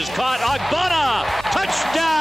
is caught. Agbana, touchdown!